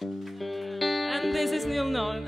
And this is Neil Nolen.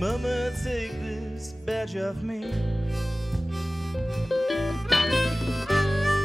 Mama, take this badge off me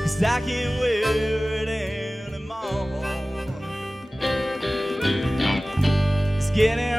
Cause I can't wear it anymore It's getting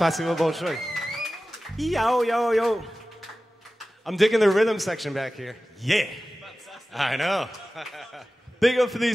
Спасибо большое. Yo, yo, yo. I'm digging the rhythm section back here. Yeah. I know. Big up for these.